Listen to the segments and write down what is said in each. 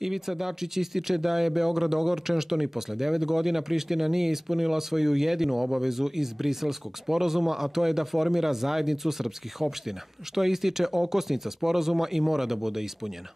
Ivica Dačić ističe da je Beograd ogorčen što ni posle devet godina Priština nije ispunila svoju jedinu obavezu iz briselskog sporazuma, a to je da formira zajednicu srpskih opština, što je ističe okosnica sporazuma i mora da bude ispunjena.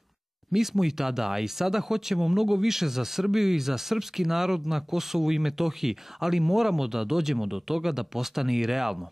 Mi smo i tada, a i sada hoćemo mnogo više za Srbiju i za srpski narod na Kosovu i Metohiji, ali moramo da dođemo do toga da postane i realno.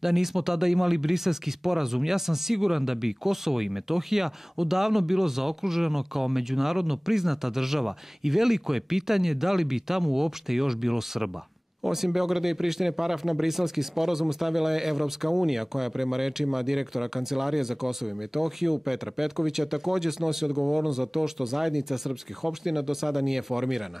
Da nismo tada imali briselski sporazum, ja sam siguran da bi Kosovo i Metohija odavno bilo zaokruženo kao međunarodno priznata država i veliko je pitanje da li bi tamo uopšte još bilo Srba. Osim Beograda i Prištine, paraf na briselski sporazum stavila je Evropska unija, koja prema rečima direktora Kancelarije za Kosovo i Metohiju, Petra Petkovića, takođe snosi odgovornost za to što zajednica srpskih opština do sada nije formirana.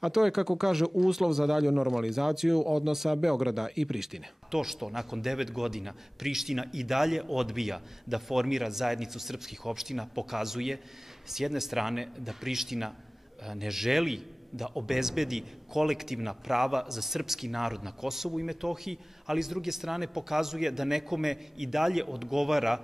A to je, kako kaže, uslov za dalju normalizaciju odnosa Beograda i Prištine. To što nakon devet godina Priština i dalje odbija da formira zajednicu srpskih opština pokazuje s jedne strane da Priština e, ne želi da obezbedi kolektivna prava za srpski narod na Kosovu i Metohiji, ali s druge strane pokazuje da nekome i dalje odgovara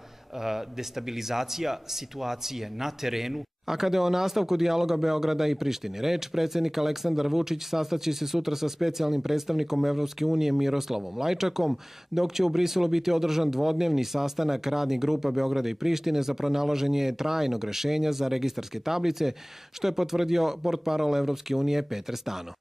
destabilizacija situacije na terenu. A kada je o nastavku dijaloga Beograda i Prištine reč, predsednik Aleksandar Vučić sastaće se sutra sa specijalnim predstavnikom Evropske unije Miroslavom Lajčakom, dok će u Briselu biti održan dvodnevni sastanak radnih grupa Beograda i Prištine za pronalaženje trajnog rešenja za registarske tablice, što je potvrdio portparol Evropske unije Petar Stano.